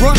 Run,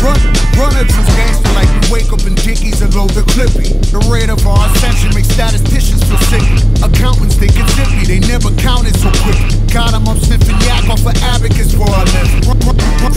run, run at you gangster like you wake up in dickies and load the clippy. The rate of our ascension makes statisticians feel sick. Accountants think it's zippy, they never counted so quick. God, I'm up sniffing yak off of abacus for a list.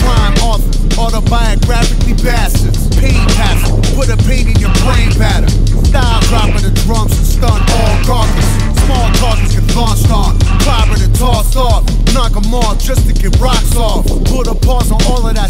Prime authors, autobiographically bastards. Pain passer, put a pain in your brain batter. Style dropping the drums and stun all carcasses small targets get launched on. Fiber and toss off. Knock them off just to get rocks off. Put a pause on all of that.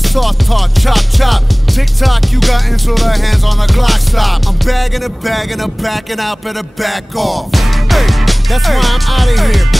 The hands on a Glock stop. I'm bagging it, bagging it, backing out, better back off. Hey, that's why I'm out of here,